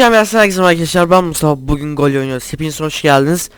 camiasına herkese merhaba arkadaşlar. Ben Mustafa. Bugün gol oynuyoruz. Hepiniz hoş geldiniz.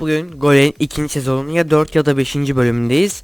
Bugün golün ikinci sezonunun ya 4 ya da 5. bölümündeyiz.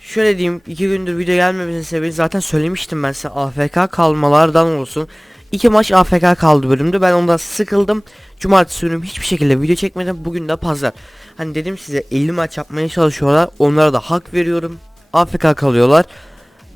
Şöyle diyeyim 2 gündür video gelmemesinin sebebi zaten söylemiştim ben size. AFK kalmalardan olsun. 2 maç AFK kaldı bölümde. Ben ondan sıkıldım. Cumartesi günüm hiçbir şekilde video çekmedim. Bugün de pazar. Hani dedim size 50 maç yapmaya çalışıyorlar. Onlara da hak veriyorum. AFK kalıyorlar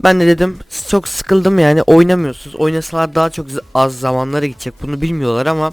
ben de dedim çok sıkıldım yani oynamıyorsunuz. Oynasalar daha çok az zamanlara gidecek. Bunu bilmiyorlar ama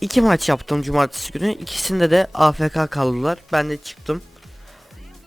iki maç yaptım cumartesi günü. İkisinde de AFK kaldılar. Ben de çıktım.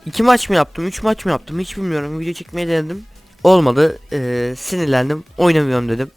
İki maç mı yaptım? Üç maç mı yaptım? Hiç bilmiyorum. Video çekmeyi denedim. Olmadı. Ee, sinirlendim. Oynamıyorum dedim.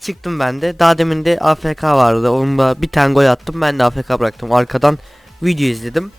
Çıktım ben de. Daha demin de AFK vardı. Onunla bir tane gol attım. Ben de AFK bıraktım. Arkadan video izledim.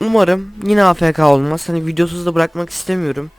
Umarım yine AFK olmaz. Hani videosuz da bırakmak istemiyorum.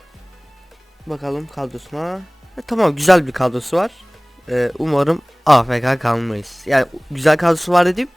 Bakalım kadrosuna. E, tamam güzel bir kadrosu var. E, umarım AFK kalmayız. Yani güzel kadrosu var dediğim.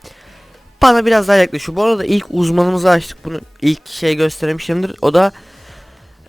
Bana biraz daha yaklaşıyor. Bu arada ilk uzmanımızı açtık. Bunu ilk şey göstermişimdir. O da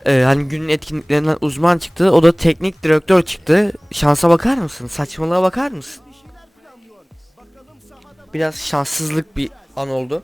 e, hani günün etkinliklerinden uzman çıktı. O da teknik direktör çıktı. Şansa bakar mısın? Saçmalığa bakar mısın? Biraz şanssızlık bir an oldu.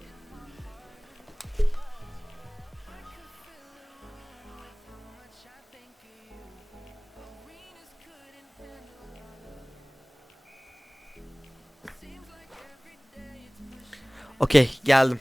Okey geldim.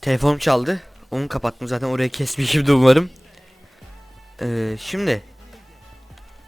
Telefonum çaldı. Onu kapattım zaten oraya kesmişimdi umarım. Ee, şimdi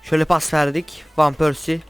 şöyle pas verdik. Van Persie.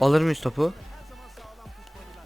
Alır mıyız topu?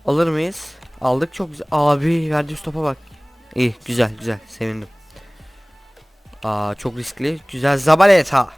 Alır mıyız? Aldık çok güzel. Abi verdiğimiz topa bak. İyi güzel güzel sevindim. Aa çok riskli. Güzel Zabaleta.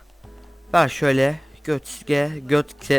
Ver şöyle. Götge götge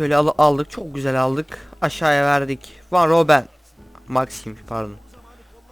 Şöyle al aldık. Çok güzel aldık. Aşağıya verdik. Van Robben. Maxim pardon.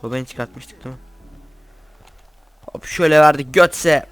Robben'i çıkartmıştık değil mi? Hop şöyle verdik. Götze.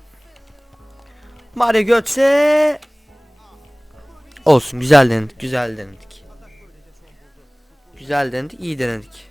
Mario Götze. Olsun güzel denedik. Güzel denedik. Güzel denedik. iyi denedik.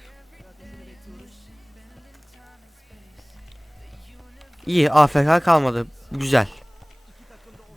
İyi AFK kalmadı. Güzel.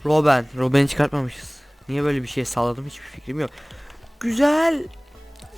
Robben. Robben'i çıkartmamışız. Niye böyle bir şey sağladım hiçbir fikrim yok. Güzel.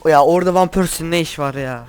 Ya orada Van Persie'nin ne iş var ya.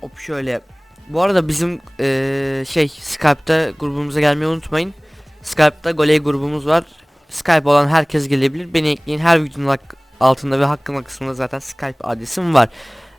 Hop şöyle. Bu arada bizim eee, şey Skype'ta grubumuza gelmeyi unutmayın. Skype'ta Goley grubumuz var. Skype olan herkes gelebilir. Beni ekleyin. Her videonun altında ve hakkında kısmında zaten Skype adresim var.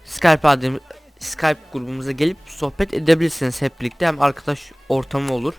Skype adresim Skype grubumuza gelip sohbet edebilirsiniz hep birlikte. Hem arkadaş ortamı olur.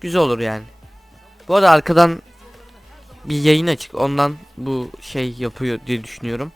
Güzel olur yani. Bu arada arkadan bir yayın açık. Ondan bu şey yapıyor diye düşünüyorum.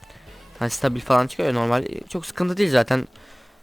Hani stabil falan çıkıyor normal. Çok sıkıntı değil zaten.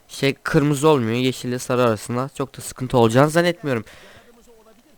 Şey kırmızı olmuyor. Yeşil ile sarı arasında. Çok da sıkıntı olacağını zannetmiyorum.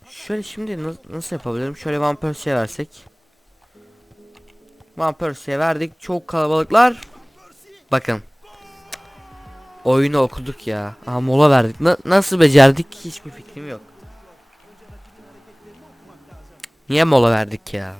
Şöyle şimdi nasıl, yapabilirim? Şöyle Van Persie'ye versek. Van Persie'ye verdik. Çok kalabalıklar. Bakın. Oyunu okuduk ya. Aha mola verdik. Na- nasıl becerdik hiçbir fikrim yok. Niye mola verdik ya?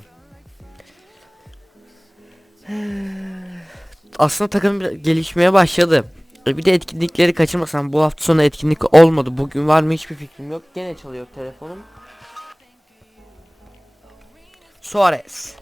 Aslında takım gelişmeye başladı. E Bir de etkinlikleri kaçırmasam bu hafta sonu etkinlik olmadı. Bugün var mı hiçbir fikrim yok. Gene çalıyor telefonum. Suarez.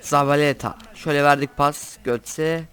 Zabaleta. Şöyle verdik pas. Götse.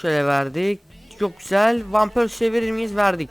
Şöyle verdik. Çok güzel. Persie'ye verir miyiz? Verdik.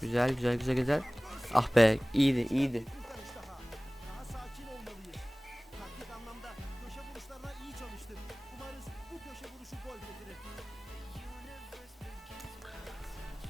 Güzel güzel güzel güzel. Ah be iyiydi iyiydi.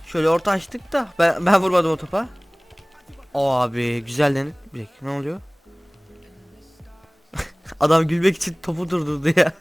Şöyle orta açtık da ben, ben vurmadım o topa. Abi güzel denir. Ne oluyor? Adam gülmek için topu durdurdu ya.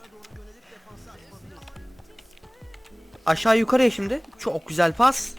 Aşağı yukarıya şimdi. Çok güzel pas.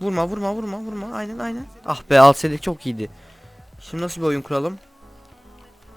Vurma vurma vurma vurma. Aynen aynen. Ah be alsaydık çok iyiydi. Şimdi nasıl bir oyun kuralım?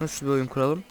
Nasıl bir oyun kuralım?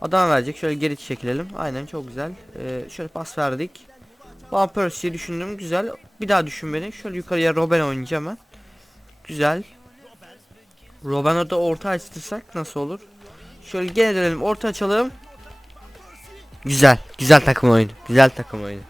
Adam verecek. Şöyle geri çekilelim. Aynen çok güzel. Ee, şöyle pas verdik. Van Persie'yi düşündüm. Güzel. Bir daha düşün beni. Şöyle yukarıya Robben oynayacağım ben. Güzel. Robben orada orta açtırsak nasıl olur? Şöyle gene dönelim orta açalım. Güzel. Güzel takım oyunu. Güzel takım oyunu.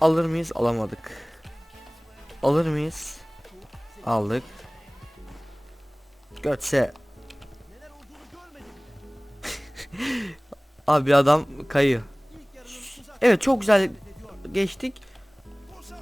Alır mıyız? Alamadık. Alır mıyız? Aldık. Götse. Abi adam kayıyor. Evet çok güzel geçtik.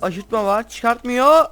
Aşırtma var çıkartmıyor.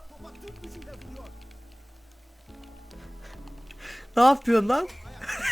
Ne yapıyorsun lan?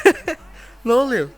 ne oluyor?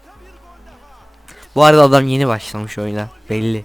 Bu arada adam yeni başlamış oyuna belli.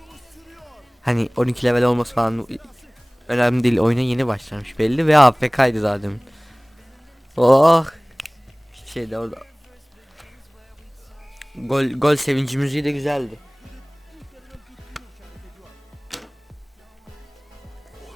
Hani 12 level olması falan önemli değil oyuna yeni başlamış belli ve AFK'ydı zaten. Oh. Şey de orada. Gol gol sevinci müziği de güzeldi.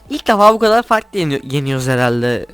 İlk defa bu kadar farklı yeniyor, yeniyoruz herhalde.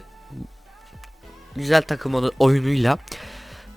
Güzel takım oy- oyunuyla.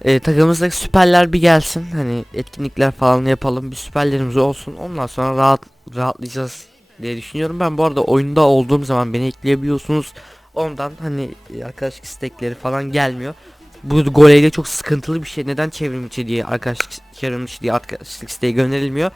Ee, takımımızdaki süperler bir gelsin. Hani etkinlikler falan yapalım. Bir süperlerimiz olsun. Ondan sonra rahat rahatlayacağız diye düşünüyorum. Ben bu arada oyunda olduğum zaman beni ekleyebiliyorsunuz. Ondan hani arkadaşlık istekleri falan gelmiyor. Bu goleyle çok sıkıntılı bir şey. Neden çevrim içi diye arkadaşlık çevrim içi diye arkadaşlık isteği gönderilmiyor.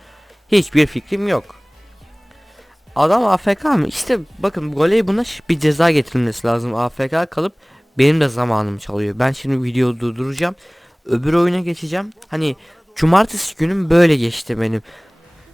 Hiçbir fikrim yok. Adam AFK mı? İşte bakın goley buna bir ceza getirilmesi lazım. AFK kalıp benim de zamanım çalıyor. Ben şimdi videoyu durduracağım. Öbür oyuna geçeceğim. Hani cumartesi günüm böyle geçti benim.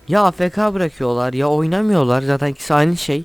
Ya AFK bırakıyorlar ya oynamıyorlar. Zaten ikisi aynı şey.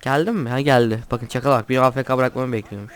Geldim mi? Ha geldi. Bakın çakal bak bir AFK bırakmamı bekliyormuş.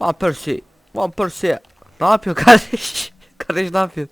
Van Persie. Van Persie. Ne yapıyor kardeş? kardeş ne yapıyor?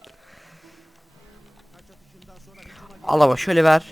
Al ama şöyle ver.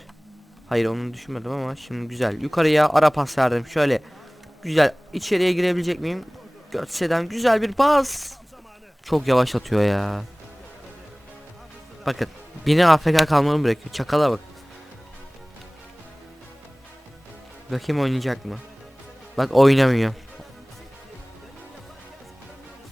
Hayır onu düşünmedim ama şimdi güzel. Yukarıya ara pas verdim. Şöyle güzel. içeriye girebilecek miyim? Götse'den güzel bir pas. Çok yavaş atıyor ya. Bakın. Beni AFK kalmamı bırakıyor. Çakala bak. Bakayım oynayacak mı? Bak oynamıyor.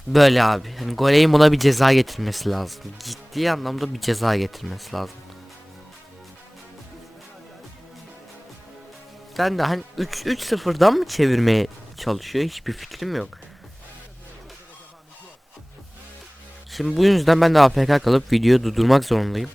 Böyle abi. Hani Goley'in buna bir ceza getirmesi lazım. Ciddi anlamda bir ceza getirmesi lazım. Ben de hani 3 3 0'dan mı çevirmeye çalışıyor? Hiçbir fikrim yok. Şimdi bu yüzden ben de AFK kalıp videoyu durdurmak zorundayım.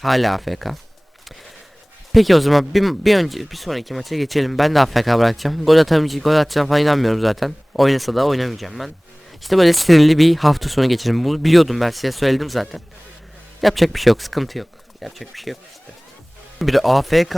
Hala AFK. Peki o zaman bir, bir önce bir sonraki maça geçelim. Ben de AFK bırakacağım. Gol atamayacağım, gol atacağım falan inanmıyorum zaten. Oynasa da oynamayacağım ben. İşte böyle sinirli bir hafta sonu geçirelim. Bunu biliyordum ben size söyledim zaten. Yapacak bir şey yok, sıkıntı yok. Yapacak bir şey yok işte. Bir AFK.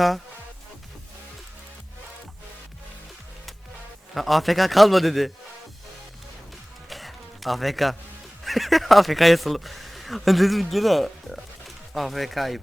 Ha, AFK kalma dedi. AFK. AFK yasalım. Dedim gene AFK'yim.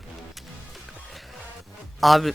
Abi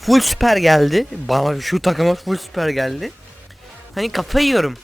full süper geldi. Bana şu takıma full süper geldi. Hani kafayı yiyorum.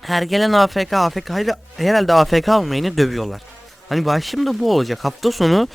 Her gelen AFK AFK hayır, herhalde AFK almayını dövüyorlar. Hani başım da bu olacak. Hafta sonu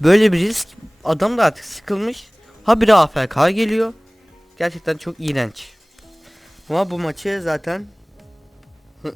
böyle bir risk adam da artık sıkılmış. Ha biri AFK geliyor. Gerçekten çok iğrenç. Ama bu maçı zaten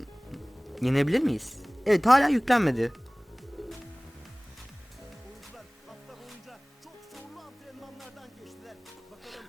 yenebilir miyiz? Evet hala yüklenmedi.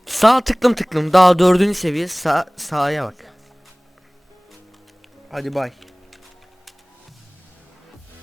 Sağ tıklım tıklım daha dördüncü seviye sağ sağa bak. Hadi bay.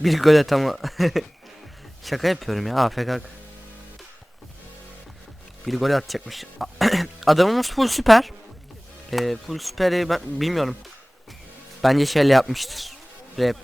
Bir gol at ama. Şaka yapıyorum ya AFK. Bir gol atacakmış. Adamımız full süper. Ee, full süperi ben bilmiyorum. Bence şeyle yapmıştır. Rap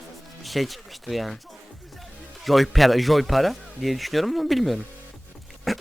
şey çıkmıştır yani. Joy para, Joy para diye düşünüyorum ama bilmiyorum.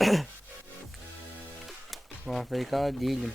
AFK değilim.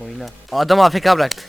Oyna. Adam AFK bıraktı.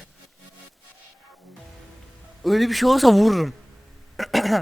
Öyle bir şey olsa vururum.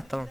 Tamam.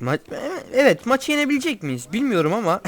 Ma evet maçı yenebilecek miyiz bilmiyorum ama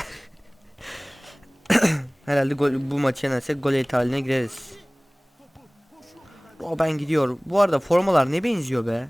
herhalde gol, bu maçı yenersek gol haline gireriz. O ben gidiyorum. Bu arada formalar ne benziyor be?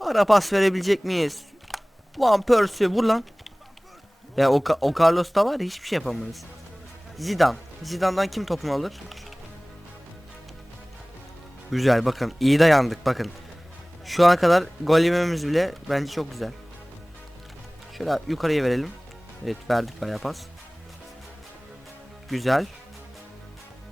Ara pas verebilecek miyiz? Van Persie vur lan. Ya o, o Carlos'ta var ya hiçbir şey yapamayız. Zidane. Zidane'dan kim topunu alır? Güzel bakın iyi dayandık bakın. Şu ana kadar gol yememiz bile bence çok güzel. Şöyle yukarıya verelim. Evet verdik bayağı pas. Güzel.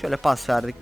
Şöyle pas verdik.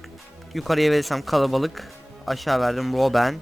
Yukarıya verirsem kalabalık. Aşağı verdim Robben.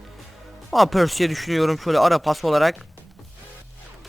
Ama Percy'ye düşünüyorum şöyle ara pas olarak.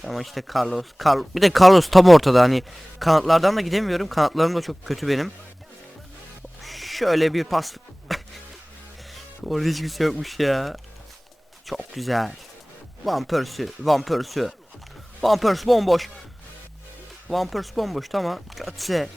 Ama işte Carlos. Carl bir de Carlos tam ortada hani kanatlardan da gidemiyorum. Kanatlarım da çok kötü benim. Şöyle bir pas. Orada hiçbir şey yokmuş ya. Çok güzel. Van Persie, Van Persie. Van Persie bomboş. Van Persie bomboştu ama Götze.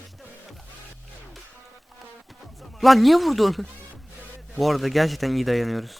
Lan niye vurdun? Bu arada gerçekten iyi dayanıyoruz.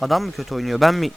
Adam mı kötü oynuyor? Ben mi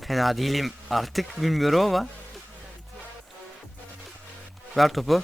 fena değilim artık bilmiyorum ama. Ver topu.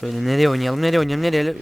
Şöyle nereye oynayalım? Nereye oynayalım? Nereye?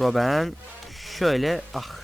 Robben şöyle ah.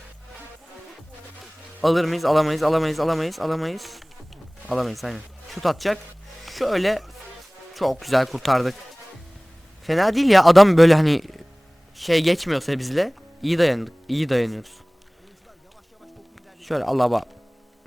Alır mıyız? Alamayız. Alamayız. Alamayız. Alamayız. Alamayız aynen. Şut atacak. Şöyle çok güzel kurtardık. Fena değil ya adam böyle hani şey geçmiyorsa bizle iyi dayandık. iyi dayanıyoruz. Şöyle Allah bak.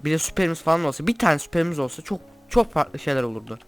Bir de süperimiz falan olsa bir tane süperimiz olsa çok çok farklı şeyler olurdu.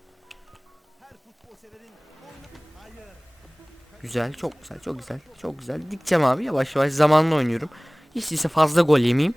Güzel, çok güzel, çok güzel, çok güzel. Dikeceğim abi yavaş yavaş zamanla oynuyorum. Hiç değilse fazla gol yemeyeyim.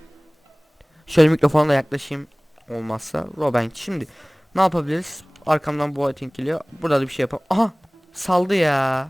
Şöyle mikrofonla yaklaşayım olmazsa. Robben şimdi ne yapabiliriz? Arkamdan Boateng geliyor. Burada da bir şey yapalım. Aha! Saldı ya.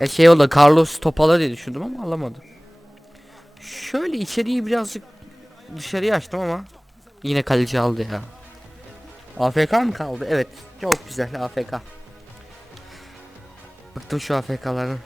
E şey oldu Carlos topala diye düşündüm ama alamadım. Şöyle içeriği birazcık dışarıya açtım ama yine kaleci aldı ya. AFK mı kaldı? Evet. Çok güzel AFK. Bıktım şu AFK'ların.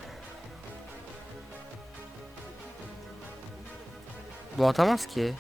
Bu atamaz ki.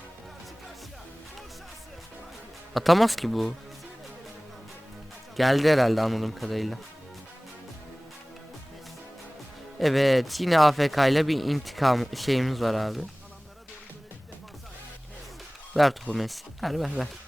Atamaz ki bu. Geldi herhalde anladığım kadarıyla. Evet yine AFK ile bir intikam şeyimiz var abi. Ver topu Messi. Ver ver ver.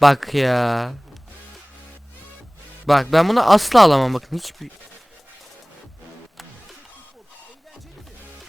Bak ya. Bak ben bunu asla alamam bakın hiçbir.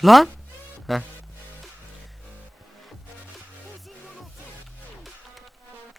Lan. Heh.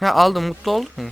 Ha aldım mutlu oldun mu?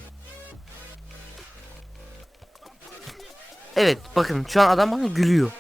Evet bakın şu an adam bana gülüyor.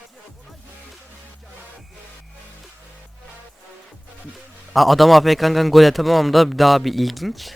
Adam AFK'dan gol atamam da daha bir ilginç.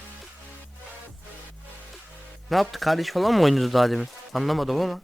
Ne yaptı kardeş falan mı oynadı daha demin? Anlamadım ama.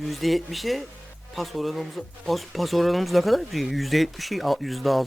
%70'e pas oranımız pas, pas oranımız ne kadar yüksek? %70'i %6.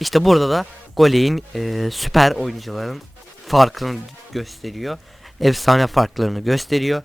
İşte burada da Goley'in e, süper oyuncuların farkını gösteriyor. Efsane farklarını gösteriyor.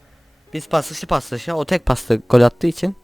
Biz paslaşa paslaşa o tek pasta gol attığı için.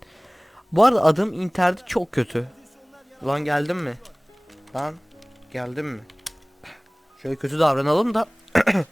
Bu arada adım Inter'de çok kötü. Lan geldim mi? Lan geldim mi? Şöyle kötü davranalım da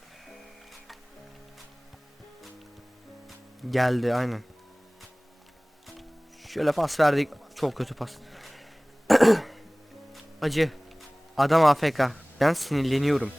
Geldi aynen. Şöyle pas verdik. Çok kötü pas. Acı. Adam AFK. Ben sinirleniyorum.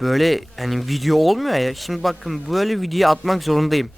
Böyle hani video olmuyor ya. Şimdi bakın böyle video atmak zorundayım.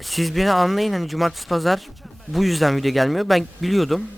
Siz beni anlayın hani cumartesi pazar bu yüzden video gelmiyor. Ben biliyordum.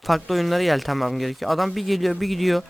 Farklı oyunlara yeltenmem gerekiyor. Adam bir geliyor bir gidiyor.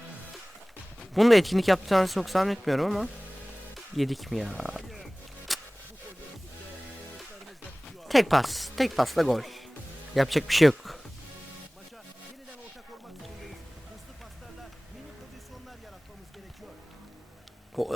Bunu da etkinlik yapacağını çok zannetmiyorum ama yedik mi ya? Tek pas, tek pasla gol. Yapacak bir şey yok.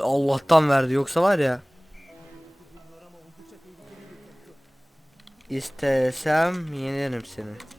Allah'tan verdi yoksa var ya. İstesem yenerim seni.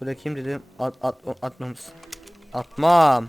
Bırakayım dedim at at atmamışsın. Atmam.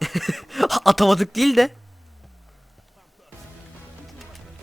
Atamadık değil de.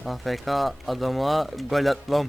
AFK adama gol atmam.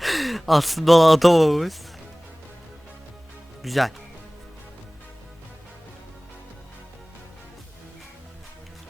Aslında atamamız. Güzel.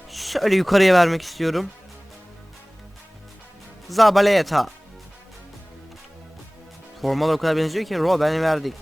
Şöyle yukarıya vermek istiyorum. Zabaleta. Formalar o kadar benziyor ki Robben'i verdik.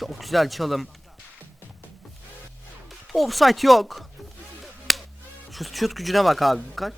Çok güzel çalım. Offside yok. Şu şut gücüne bak abi. Kaç?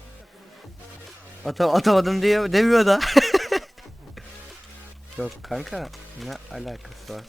Ata atamadım diye demiyor da. yok kanka ne alakası var?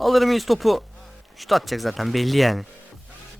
Alır mıyız topu? Şut atacak zaten belli yani.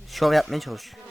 Şov yapmaya çalış.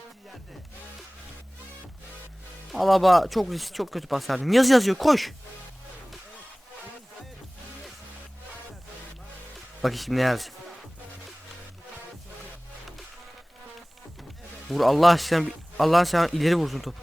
Alaba çok risk çok kötü pas verdim. Yaz yazıyor koş. Bak şimdi ne yaz. Vur Allah aşkına Allah'ın sen ileri vursun top.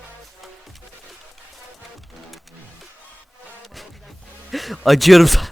Acıyorum sana.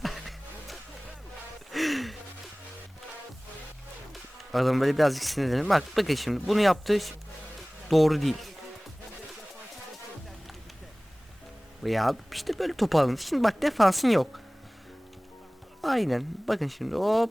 Adam böyle birazcık sinirlenir. Bak bakın şimdi bunu yaptığı doğru değil. Ya işte böyle top alın. Şimdi bak defansın yok. Aynen. Bakın şimdi hop.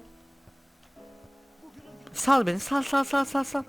Sal beni. Sal sal sal sal sal.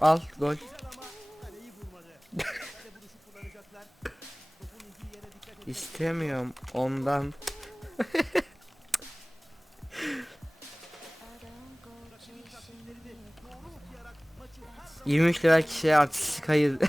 Al gol. İstemiyorum ondan. 23 level kişiye artistik hayır.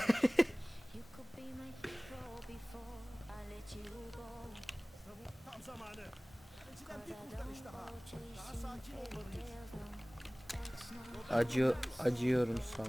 Acıyor, acıyorum sana.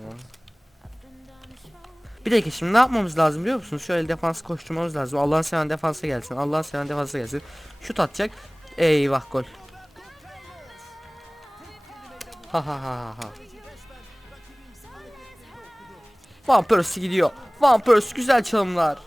Bir dakika şimdi ne yapmamız lazım biliyor musunuz? Şöyle defans koşturmamız lazım. Allah'ın seven defansa gelsin. Allah'ın seven defansa gelsin. Şut atacak. Eyvah gol. Ha ha ha ha ha. Van Persie gidiyor. Van Persie güzel çalımlar.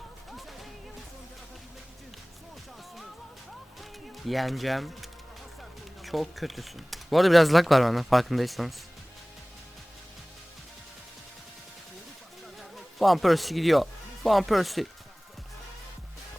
Yeneceğim. Çok kötüsün. Bu arada biraz lag var bende farkındaysanız. Van Persie gidiyor. Van Persie.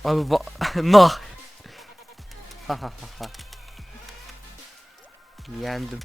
Abi va- nah. Yendim.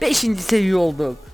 Beşinci seviye olduk.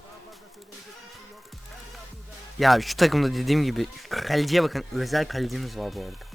Ya şu takımda dediğim gibi kaleciye bakın özel kalecimiz var bu arada.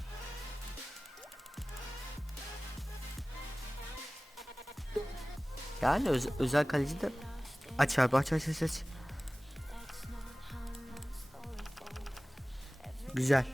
Yani öz- özel kaleci de aç abi aç aç aç aç. Güzel.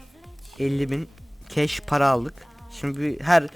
50 bin cash para aldık. Şimdi bir, her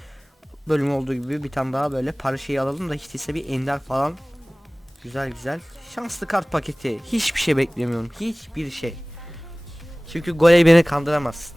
bölüm olduğu gibi bir tane daha böyle para şeyi alalım da hiç değilse bir ender falan. Güzel güzel. Şanslı kart paketi. Hiçbir şey beklemiyorum. Hiçbir şey. Çünkü goley beni kandıramaz.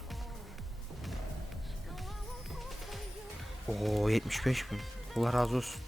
Oo 75 bin. Allah razı olsun.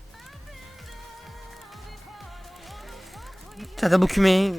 Zaten bu kümeyi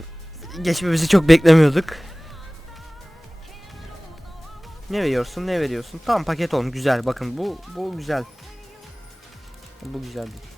geçmemizi çok beklemiyorduk. Ne veriyorsun ne veriyorsun? Tam paket olmuş güzel bakın bu bu güzel. Bu güzel değil.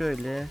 Şöyle.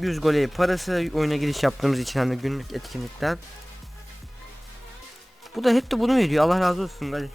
Yüz goley parası oyuna giriş yaptığımız için hani günlük etkinlikten. Bu da hep de bunu veriyor. Allah razı olsun Ali.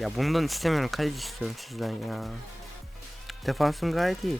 Ya bundan istemiyorum. Kaleci istiyorum sizden ya. Defansım gayet iyi.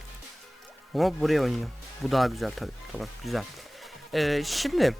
Ama buraya oynuyor. Bu daha güzel tabii. Tamam güzel. Ee, şimdi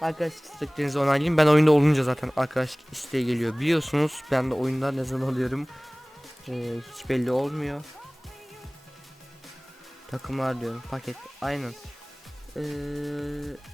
Arkadaşlık isteklerinizi onaylayayım. Ben oyunda olunca zaten arkadaşlık isteği geliyor. Biliyorsunuz ben de oyunda ne zaman alıyorum. Ee, hiç belli olmuyor. Takımlar diyorum. Paket. Aynen. Ee,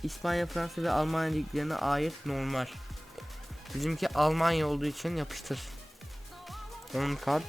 İspanya, Fransa ve Almanya liglerine ait normal. Bizimki Almanya olduğu için yapıştır. 10 kart.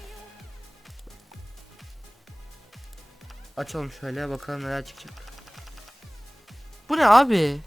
Açalım şöyle bakalım neler çıkacak. Bu ne abi?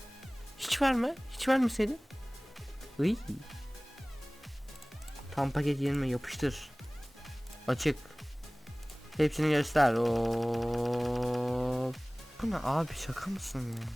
Hiç verme. Hiç vermeseydin. Iy. Tam paket yerine yapıştır. Açık. Hepsini göster. Oo. Bu ne abi şaka mısın ya?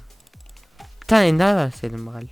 Bir tane ender verseydin bari.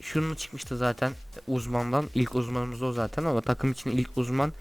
şunu çıkmıştı zaten uzmandan. İlk uzmanımız o zaten ama takım için ilk uzman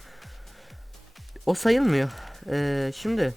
o sayılmıyor. Ee, şimdi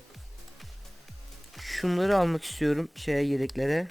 şunları almak istiyorum şeye yedeklere.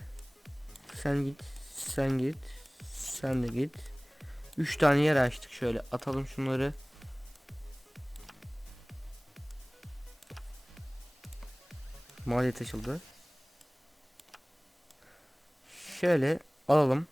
Sen git, sen git, sen de git. 3 tane yer açtık şöyle atalım şunları. Maliyet açıldı. Şöyle alalım.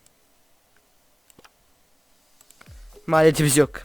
Maliyetimiz yok.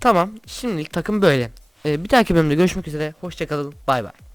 Tamam. Şimdilik takım böyle. Ee, bir dahaki bölümde görüşmek üzere. Hoşçakalın. Bay bay.